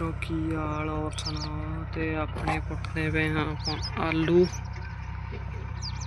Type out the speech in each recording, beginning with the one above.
ਮਿੱਤਰੋ, ਕੀ ਹਾਲ ਹੋਰ ਸੁਣਾਓ ਤੇ ਆਪਣੇ ਪੁੱਟਦੇ ਪਏ ਹਾਂ ਆਪਾਂ, ਆਲੂ।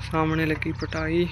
ਸਾਹਮਣੇ ਲੱਗੀ ਪਟਾਈ।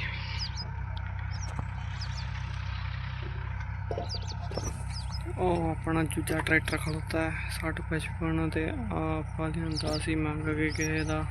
ਉਹ ਆਪਣਾ ਦੂਜਾ ਟਰੈਕਟਰ ਖੜੋਤਾ ਹੈ 60 55 ਤੇ ਆਪਾਂ ਲਿਆਂਦਾ ਸੀ ਮੰਗ ਕੇ ਕਿਸੇ ਦਾ।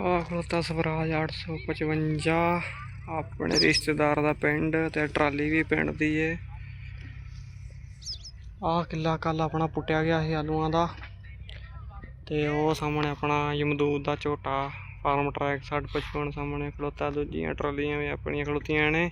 ਆਹ ਖਲੋਤਾ ਸਵਰਾਜ 855 ਆਪਣੇ ਰਿਸ਼ਤੇਦਾਰ ਦਾ ਪਿੰਡ ਤੇ ਟਰਾਲੀ ਵੀ ਪਿੰਡ ਦੀ ਏ। ਆਹ ਕਿੱਲਾ ਕੱਲ ਆਪਣਾ ਪੁੱਟਿਆ ਗਿਆ ਸੀ ਆਲੂਆਂ ਦਾ ਤੇ ਉਹ ਸਾਹਮਣੇ ਆਪਣਾ ਯਮਦੂਦ ਦਾ ਝੋਟਾ, ਫਾਰਮ ਟਰੈਕ 655 ਸਾਹਮਣੇ ਖਲੋਤਾ, ਦੂਜੀਆਂ ਟਰਾਲੀਆਂ ਵੀ ਆਪਣੀਆਂ ਖਲੋਤੀਆਂ ਨੇ।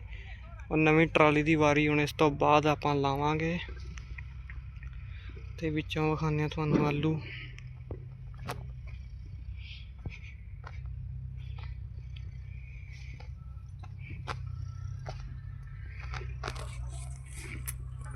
ਉਹ ਨਵੀਂ ਟਰਾਲੀ ਦੀ ਵਾਰੀ ਹੁਣ ਇਸ ਤੋਂ ਬਾਅਦ ਆਪਾਂ ਲਾਵਾਂਗੇ। ਤੇ ਵਿੱਚੋਂ ਵਿਖਾਉਂਦੇ ਹਾਂ ਤੁਹਾਨੂੰ ਆਲੂ।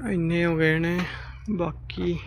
ਇੰਨੇ ਹੋ ਗਏ ਨੇ, ਬਾਕੀ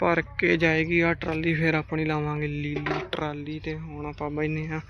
ਭਰ ਕੇ ਜਾਏਗੀ ਆ ਟਰਾਲੀ, ਫਿਰ ਆਪਣੀ ਲਾਵਾਂਗੇ ਲੀਲੀ ਟਰਾਲੀ ਤੇ ਹੁਣ ਆਪਾਂ ਬੈਨੇ ਆ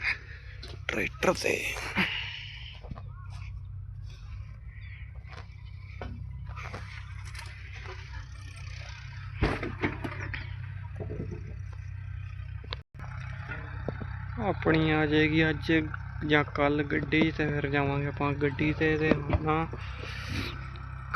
ਟਰੈਕਟਰ ਤੇ। ਆਪਣੀ ਆ ਜਾਏਗੀ ਅੱਜ ਜਾਂ ਕੱਲ ਗੱਡੀ ਤੇ ਫਿਰ ਜਾਵਾਂਗੇ ਆਪਾਂ ਗੱਡੀ ਤੇ ਤੇ ਹੁਣ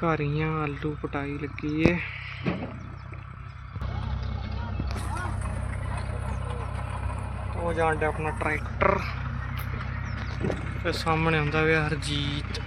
ਘਰੀਆਂ ਆਲੂ ਪਟਾਈ ਲੱਗੀ ਏ। ਉਹ ਜਾਣ ਆਪਣਾ ਟਰੈਕਟਰ। ਤੇ ਸਾਹਮਣੇ ਆਉਂਦਾ ਵੇ ਹਰਜੀਤ।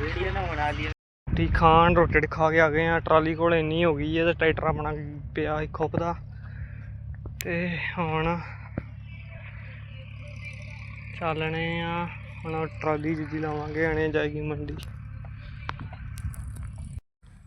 ਵੀਡੀਓ ਨਾ ਬਣਾ ਲਈ ਰੋਟੀ ਖਾਣ, ਰੋਟੀ ਖਾ ਕੇ ਆ ਗਏ ਆ। ਟਰਾਲੀ ਕੋਲ ਇੰਨੀ ਹੋ ਗਈ ਹੈ ਤੇ ਟਰੈਕਟਰ ਆਪਣਾ ਪਿਆ ਸੀ ਖੁੱਬਦਾ ਤੇ ਹੁਣ ਚੱਲਣੇ ਆ। ਹੁਣ ਟਰਾਲੀ ਜਿੱਦੀ ਲਾਵਾਂਗੇ ਆਣੇ ਜਾਏਗੀ ਮੰਡੀ।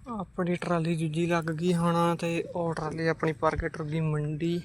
ਆਪਣੀ ਟਰਾਲੀ ਜੁੱਜੀ ਲੱਗ ਗਈ ਹੁਣ ਤੇ ਉਹ ਟਰਾਲੀ ਆਪਣੀ ਪਰ ਕੇ ਟੁਰ ਗਈ ਮੰਡੀ।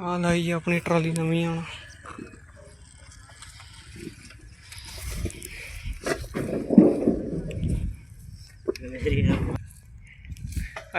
ਆ ਲਈ ਆਪਣੀ ਟਰਾਲੀ ਨਵੀਂ ਹੁਣ।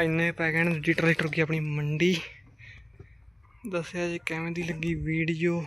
ਇੰਨੇ ਪੈ ਗਏ ਨੇ, ਦੂਜੀ ਟਰਾਲੀ ਟੁਰ ਗਈ ਆਪਣੀ ਮੰਡੀ। ਦੱਸਿਆ ਜੀ ਕਿਵੇਂ ਦੀ ਲੱਗੀ ਵੀਡੀਓ।